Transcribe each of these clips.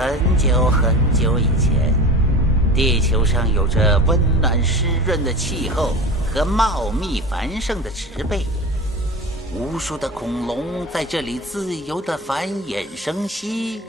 很久很久以前，地球上有着温暖湿润的气候和茂密繁盛的植被，无数的恐龙在这里自由的繁衍生息，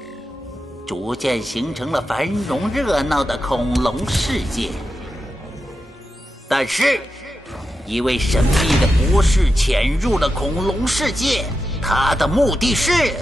逐渐形成了繁荣热闹的恐龙世界。但是，一位神秘的博士潜入了恐龙世界，他的目的是。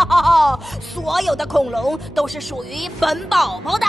所有的恐龙都是属于粉宝宝的。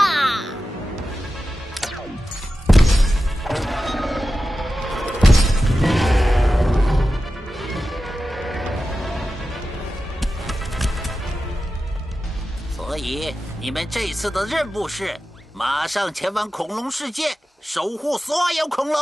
所以，你们这次的任务是马上前往恐龙世界，守护所有恐龙。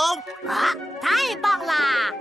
啊，太棒啦！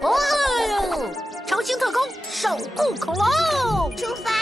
哦，超星特工守护恐龙，出发！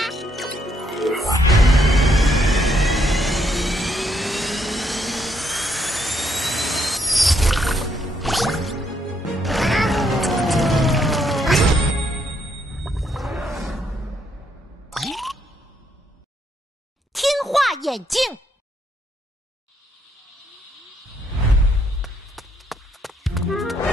听话眼镜。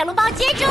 小笼包接住！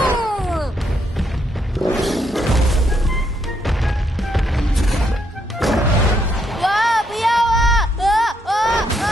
哇！不要啊！啊啊啊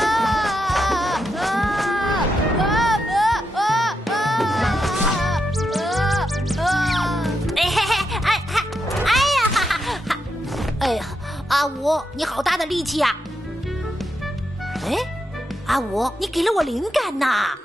啊啊啊啊啊！哎嘿嘿，哎嗨，哎呀！哎呀，阿五，你好大的力气呀！哎，阿五，你给了我灵感呐！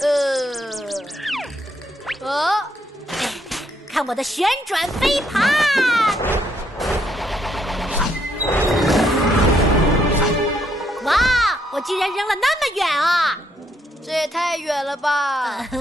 呃。哦，看我的旋转飞盘！哇，我居然扔了那么远啊！这也太远了吧！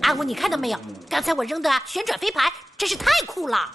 阿五，你看到没有？刚才我扔的旋转飞盘真是太酷了！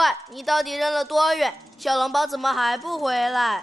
怪，你到底扔了多远？小笼包怎么还不回来？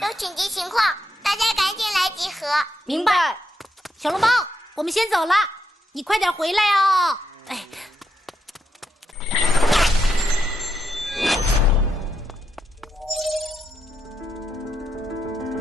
有紧急情况，大家赶紧来集合。明白。小笼包，我们先走了，你快点回来哦。哎，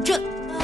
这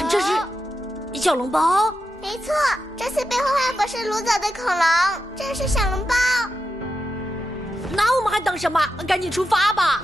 这是小笼包？没错，这次被坏坏博士掳走的恐龙，正是小笼包。还等什么？赶紧出发吧！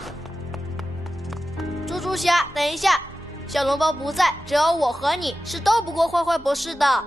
猪猪侠，等一下，小笼包不在，只有我和你是斗不过坏坏博士的。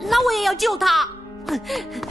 那我也要救他！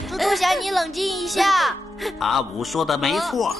猪猪侠，你冷静一下。阿五说的没错。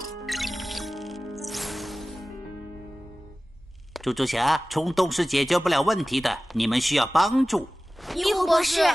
猪猪侠，冲动是解决不了问题的，你们需要帮助。鹦鹉博士，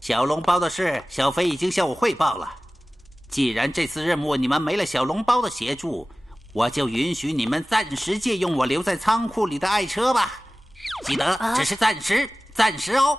小笼包的事，小飞已经向我汇报了。既然这次任务你们没了小笼包的协助，我就允许你们暂时借用我留在仓库里的爱车吧。记得只是暂时，暂时哦。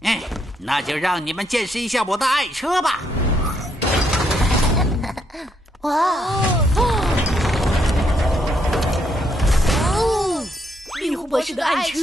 哎，那就让你们见识一下我的爱车吧。哇！哦，壁虎博士的爱车。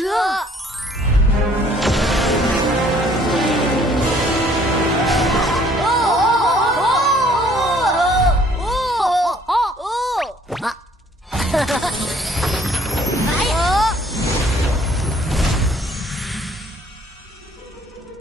哎呀！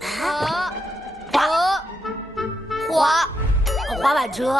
啊！滑滑滑板车！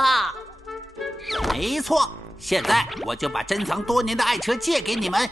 没错，现在我就把珍藏多年的爱车借给你们，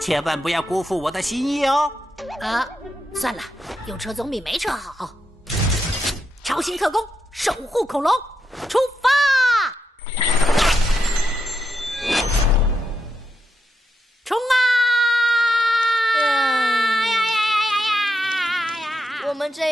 千万不要辜负我的心意哦！啊，算了，有车总比没车好。超星特工守护恐龙，出发！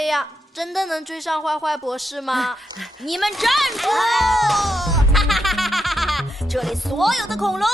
样真的能追上坏坏博士吗？你们站住！这里所有的恐龙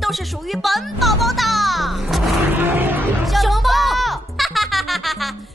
都是属于本宝宝的。小笼包，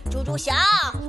猪猪侠，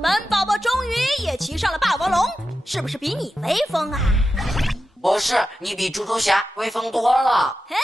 本宝宝终于也骑上了霸王龙，是不是比你威风啊？博士，你比猪猪侠威风多了。哎，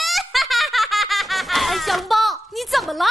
小笼包，你怎么了？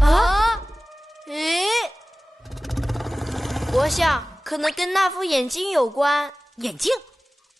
啊？咦？我想可能跟那副眼镜有关。眼镜？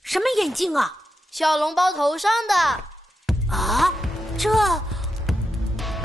什么眼镜啊？小笼包头上的。啊？这？哈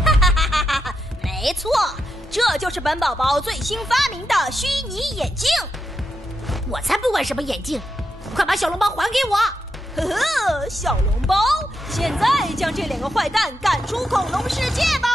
哈哈哈哈没错，这就是本宝宝最新发明的虚拟眼镜。我才不管什么眼镜，快把小笼包还给我！呵呵，小笼包，现在将这两个坏蛋赶出恐龙世界吧！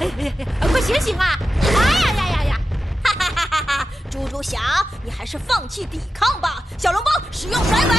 哎哎哎，快醒醒啊！哎呀呀呀呀！哈哈哈哈哈！猪猪侠，你还是放弃抵抗吧！小笼包，使用甩尾！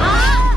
啊！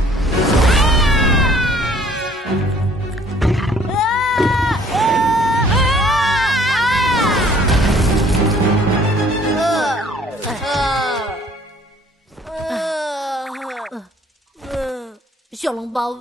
小笼包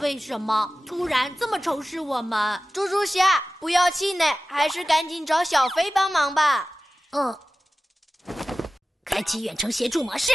为什么突然这么仇视我们？猪猪侠，不要气馁，还是赶紧找小飞帮忙吧。嗯，开启远程协助模式。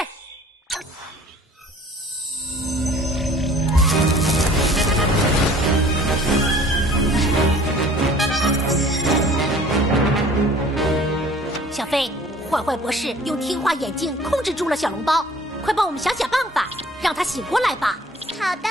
小飞，坏坏博士用听话眼镜控制住了小笼包，快帮我们想想办法，让他醒过来吧。好的。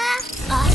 啊！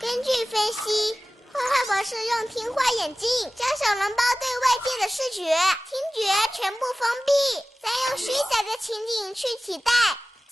根据分析，坏坏博士用听话眼镜将小笼包对外界的视觉、听觉全部封闭，再用虚假的情景去取代，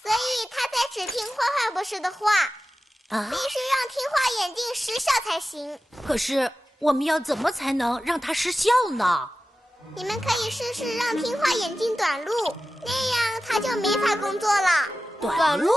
所以他才只听坏坏博士的话。啊！必须让听话眼镜失效才行。可是我们要怎么才能让它失效呢？你们可以试试让听话眼镜短路，那样它就没法工作了。短路？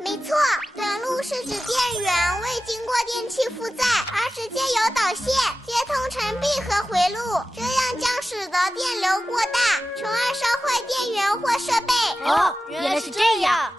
没错，短路是指电源未经过电器负载，而直接由导线接通成闭合回路，这样将使得电流过大，从而烧坏电源或设备。哦，原来是这样。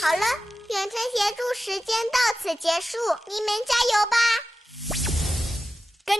好了，远程协助时间到此结束，你们加油吧。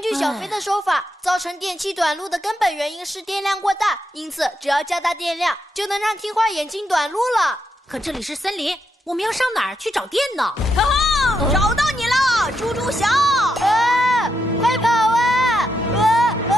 根据小飞的说法，造成电器短路的根本原因是电量过大，因此只要加大电量，就能让听话眼镜短路了。可这里是森林，我们要上哪儿去找电呢？哈哈，找到你了，猪猪侠！啊，快跑啊！啊啊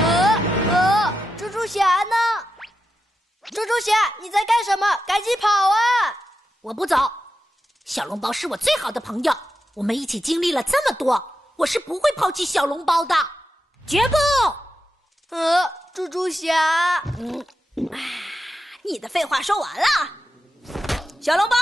啊啊！猪猪侠呢？猪猪侠，你在干什么？赶紧跑啊！我不走，小笼包是我最好的朋友，我们一起经历了这么多。我是不会抛弃小笼包的，绝不！呃，猪猪侠，嗯，啊，你的废话说完了，小笼包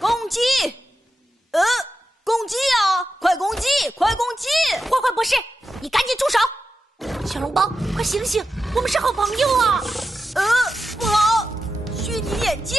攻击，呃，攻击啊，快攻击，快攻击！坏坏博士，你赶紧住手！小笼包，快醒醒，我们是好朋友啊！呃，不好，虚拟眼镜，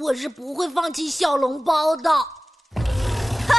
我是不会放弃小笼包的。哈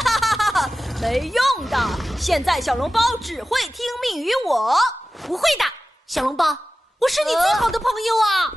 哈哈哈！没用的，现在小笼包只会听命于我。不会的，小笼包，我是你最好的朋友啊！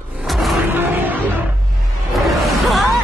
啊！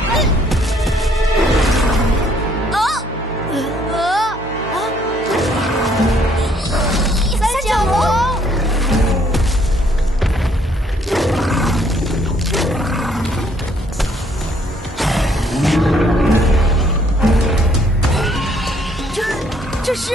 是，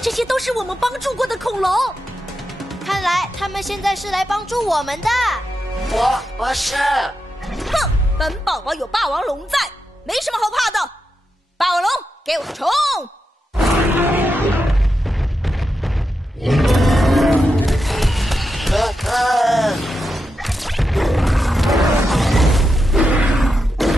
这些都是我们帮助过的恐龙。看来他们现在是来帮助我们的。我我是。哼，本宝宝有霸王龙在，没什么好怕的。霸王龙，给我冲！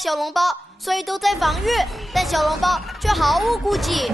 小笼包，所以都在防御，但小笼包却毫无顾忌。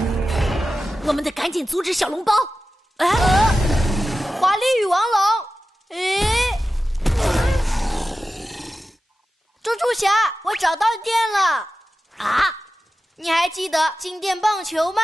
我们得赶紧阻止小笼包。呃，华丽羽王龙，咦？猪猪侠，我找到电了！啊，你还记得静电棒球吗？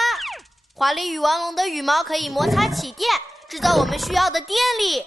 华丽羽王龙的羽毛可以摩擦起电，制造我们需要的电力。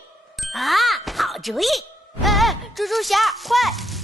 啊，好主意！哎哎，猪猪侠，快！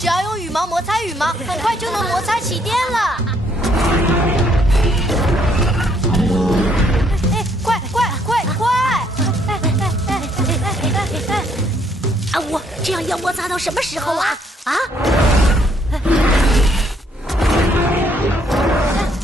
只要用羽毛摩擦羽毛，很快就能摩擦起电了。哎，快快快快！啊，我这样要摩擦到什么时候啊？啊！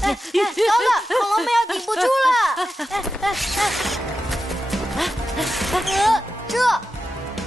糟了，恐龙们要顶不住了！呃，这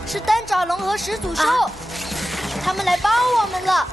是单爪龙和始祖兽，他们来帮我们了，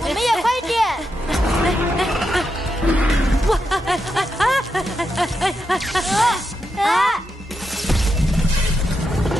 我们也快点！哇 啊！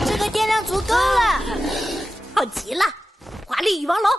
这个电量足够了，好极了！华丽羽王龙，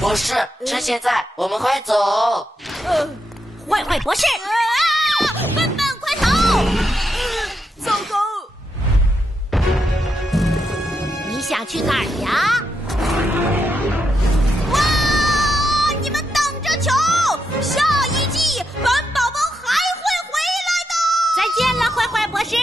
博士，趁现在，我们快走！坏坏博士，啊！笨笨，快逃！糟糕！你想去哪儿呀？哇！你们等着瞧，下一季本宝宝还会回来的。再见了，坏坏博士！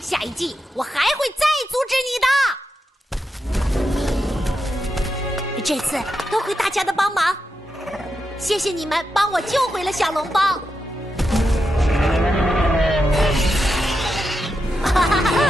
下一季我还会再阻止你的这次多亏大家的帮忙，谢谢你们帮我救回了小笼包。哈哈哈！